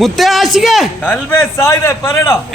മുത്തേ ആശികേ.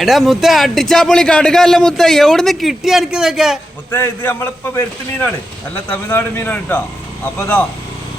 എടാ മുത്തേ അടിച്ചാപ്പൊളി കടുകല്ല മുത്തേ. എവിടുന്ന് കിട്ടിയ എനിക്കിതൊക്കെ മുത്തേ ഇത് നമ്മളിപ്പോ വരുത്ത് മീനാണ്. നല്ല തമിഴ്നാട് മീനാണ് കേട്ടോ അപ്പതാ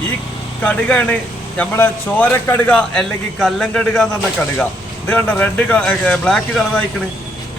ഈ കടുകാണ് നമ്മളെ ചോരക്കടുക അല്ലെങ്കിൽ കല്ലൻ കടുക എന്ന് പറഞ്ഞ കടുക. ഇത് കണ്ട റെഡ് ബ്ലാക്ക് കളർ ആയിക്കണ്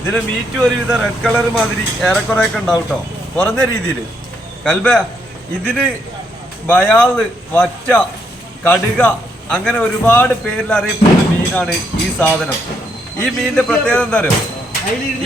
ഇതിന് മീറ്റ് ഒരുവിധം റെഡ് കളർ മാതിരി ഏറെക്കുറെ ഒക്കെ ഉണ്ടാവും കേട്ടോ കുറഞ്ഞ രീതിയിൽ കൽബ ഇതിന് ബയാൾ വറ്റ കടുക അങ്ങനെ ഒരുപാട് പേരിൽ അറിയപ്പെടുന്ന മീനാണ് ഈ സാധനം. ഈ മീനിന്റെ പ്രത്യേകത എന്താ അറിയോ?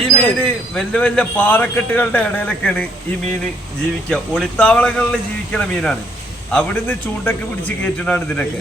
ഈ മീന് വലിയ വലിയ പാറക്കെട്ടുകളുടെ ഇടയിലൊക്കെയാണ് ഈ മീന് ജീവിക്കുക. ഒളിത്താവളങ്ങളിൽ ജീവിക്കുന്ന മീനാണ്. അവിടുന്ന് ചൂണ്ടൊക്കെ പിടിച്ച് കയറ്റുന്നതാണ് ഇതിനൊക്കെ.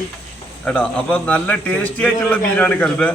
എടാ അപ്പൊ നല്ല ടേസ്റ്റി ആയിട്ടുള്ള മീനാണ് കൽബ്.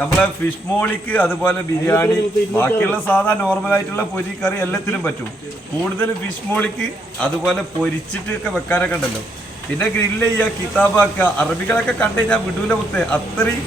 നമ്മളെ ഫിഷ് മോളിക്ക് അതുപോലെ ബിരിയാണി ബാക്കിയുള്ള സാധാ നോർമൽ ആയിട്ടുള്ള പൊരി കറി എല്ലാത്തിനും പറ്റും. കൂടുതൽ ഫിഷ് മോളിക്ക് അതുപോലെ പൊരിച്ചിട്ടൊക്കെ വെക്കാനൊക്കെ ഉണ്ടല്ലോ. പിന്നെ ഗ്രില്ല് ചെയ്യുക കിതാബാക്കുക അറബികളൊക്കെ കണ്ടു കഴിഞ്ഞാൽ വിടൂല മുത്തേ. അത്രയും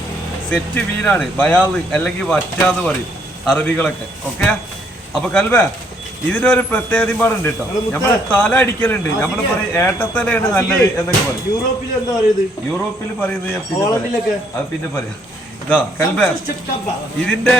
സെറ്റ് മീനാണ്. ബയാൾ അല്ലെങ്കിൽ വറ്റ എന്ന് പറയും അറബികളൊക്കെ. ഓക്കെ അപ്പൊ കൽവ ഇതിനൊരു പ്രത്യേകത പാടുണ്ട് കേട്ടോ നമ്മൾ തല അടിക്കലുണ്ട്. നമ്മൾ പറയും ഏട്ടത്തലയാണ് നല്ലത് എന്നൊക്കെ പറയും. യൂറോപ്പിൽ എന്താ പറയുന്നത്? യൂറോപ്പിൽ പറയുന്നത്. അത് പിന്നെ പറയാം. ഇതാ കൽബ ഇതിന്റെ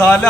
തല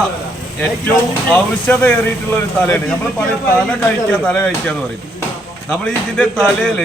ഏറ്റവും ഔഷധ ഏറിയിട്ടുള്ള ഒരു തലയാണ്. നമ്മൾ പറയും തല കഴിക്കുക തല കഴിക്കുക എന്ന് പറയും. നമ്മൾ ഇതിന്റെ തലയിൽ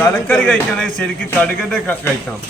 തലക്കറി കഴിക്കണമെങ്കിൽ ശരിക്കും കടുകന്റെ കഴിക്കണം.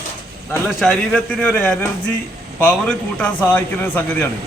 നല്ല ശരീരത്തിന് ഒരു എനർജി പവർ കൂട്ടാൻ സഹായിക്കുന്ന ഒരു സംഗതിയാണ്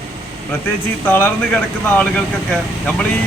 പ്രത്യേകിച്ച് ഈ തളർന്ന് കിടക്കുന്ന ആളുകൾക്കൊക്കെ നമ്മൾ ഈ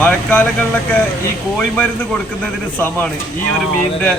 മഴക്കാലങ്ങളിലൊക്കെ ഈ കോഴിമരുന്ന് കൊടുക്കുന്നതിന് സമാണ് ഈ ഒരു മീനിന്റെ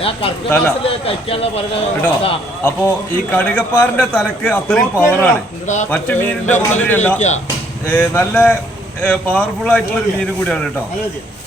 തല. കേട്ടോ? അപ്പോ ഈ കടുകപ്പാറിന്റെ തലക്ക് അത്രയും പവറാണ് മറ്റു മീനിന്റെ മാതിരിയല്ല നല്ല പവർഫുൾ ആയിട്ടുള്ള ഒരു മീൻ കൂടിയാണ് കേട്ടോ.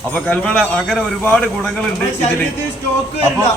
അപ്പൊ കൽമേള അങ്ങനെ ഒരുപാട് ഗുണങ്ങളുണ്ട് ഇതിന് സ്റ്റോക്ക് അപ്പൊ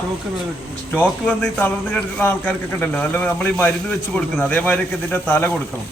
സ്റ്റോക്ക് വന്ന് ഈ തളർന്ന് കിടക്കുന്ന ആൾക്കാർക്കൊക്കെ ഉണ്ടല്ലോ. നല്ല നമ്മൾ ഈ മരുന്ന് വെച്ച് കൊടുക്കുന്നത്. അതേമാതിരിയൊക്കെ ഇതിന്റെ തല കൊടുക്കണം.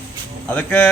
അതൊക്കെ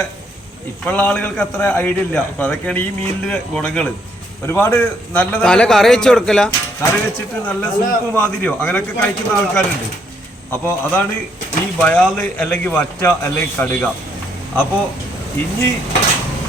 ഇപ്പോഴുള്ള ആളുകൾക്ക് അത്ര ഐഡിയ ഇല്ല. അപ്പൊ അതൊക്കെയാണ് ഈ മീനിന്റെ ഗുണങ്ങൾ. ഒരുപാട് നല്ല നല്ല തല കറി വെച്ച് കൊടുക്കല? കറി വെച്ചിട്ട് നല്ല സൂപ്പ് മാതിരിയോ? അങ്ങനെയൊക്കെ കഴിക്കുന്ന ആൾക്കാരുണ്ട്. അപ്പോൾ അതാണ് ഈ ബയാൽ അല്ലെങ്കിൽ വറ്റ അല്ലെങ്കിൽ കടുക. അപ്പോൾ ഇനി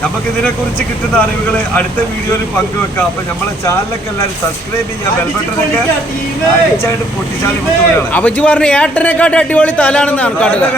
നമുക്ക് ഇതിനെക്കുറിച്ച് കിട്ടുന്ന അറിവുകൾ അടുത്ത വീഡിയോയിൽ പങ്കുവെക്കാം അപ്പൊ നമ്മളെ ചാനലൊക്കെ എല്ലാവരും സബ്സ്ക്രൈബ് ചെയ്യാം ബെൽബട്ടനൊക്കെ അടിച്ചായിട്ട് പൊട്ടിച്ചാലും മുത്തുകളാണ് അപ്പച്ചി പറഞ്ഞ ഏട്ടനെക്കാട്ടി അടിപൊളി തലാണെന്നാണ് തല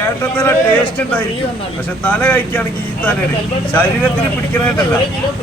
ഏട്ടത്തല ടേസ്റ്റ് ഉണ്ടായിരിക്കും പക്ഷെ തല കഴിക്കുകയാണെങ്കിൽ ഈ തലയാണ് ശരീരത്തിന് പിടിക്കണായിട്ടല്ല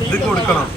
ഇത് കൊടുക്കണം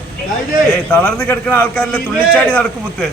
ഏയ് തളർന്ന് കിടക്കുന്ന ആൾക്കാരിലെ തുള്ളിച്ചാടി നടക്കും മുത്ത്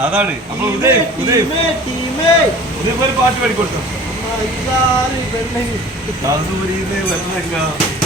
അതാണ് അപ്പൊ ഉദയ ഉദയ ടീമേ ടീമേ ഉദയ ഒരു പാട്ട് പാടി കൊടുത്തു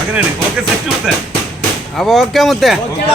അങ്ങനെയാണ്. ഓക്കെ സെറ്റ് മുത്തേ. അപ്പൊ ഓക്കെ മുത്തേ. ഞാൻ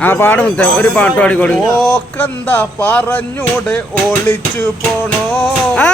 ആ പാട് മുത്തേ. ഒരു പാട്ട് പാടി കൊടുക്കും. ഓക്കെന്താ പറഞ്ഞൂടെ? ഒളിച്ചു പോണോ? ആ.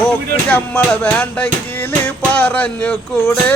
ഓക്ക് നമ്മളെ വേണ്ടെങ്കിൽ പറഞ്ഞു കൂടെ